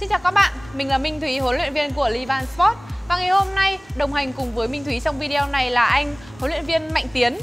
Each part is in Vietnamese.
Xin chào các bạn, mình là Minh Thúy, huấn luyện viên của Livan Sport. Và ngày hôm nay đồng hành cùng với Minh Thúy trong video này là anh huấn luyện viên Mạnh Tiến.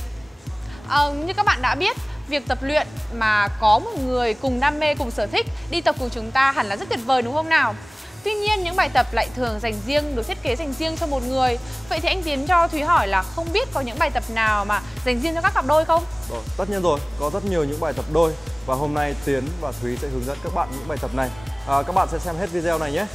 À, Như các bạn đã biết, việc tập luyện mà có một người cùng đam mê, cùng sở thích đi tập cùng chúng ta hẳn là rất tuyệt vời đúng không nào? Tuy nhiên những bài tập lại thường dành riêng, được thiết kế dành riêng cho một người. Vậy thì anh Tiến cho Thúy hỏi là không biết có những bài tập nào mà dành riêng cho các cặp đôi không? Rồi, tất nhiên rồi, có rất nhiều những bài tập đôi. Và hôm nay Tiến và Thúy sẽ hướng dẫn các bạn những bài tập này à, Các bạn sẽ xem hết video này nhé.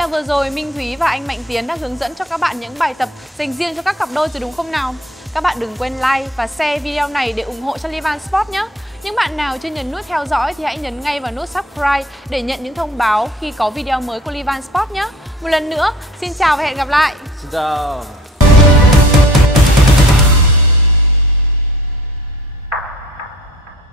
Là vừa rồi Minh Thúy và anh Mạnh Tiến đã hướng dẫn cho các bạn những bài tập dành riêng cho các cặp đôi rồi đúng không nào? Các bạn đừng quên like và share video này để ủng hộ cho Livan Sport nhé. Những bạn nào chưa nhấn nút theo dõi thì hãy nhấn ngay vào nút subscribe để nhận những thông báo khi có video mới của Livan Sport nhé. Một lần nữa, xin chào và hẹn gặp lại. Xin chào.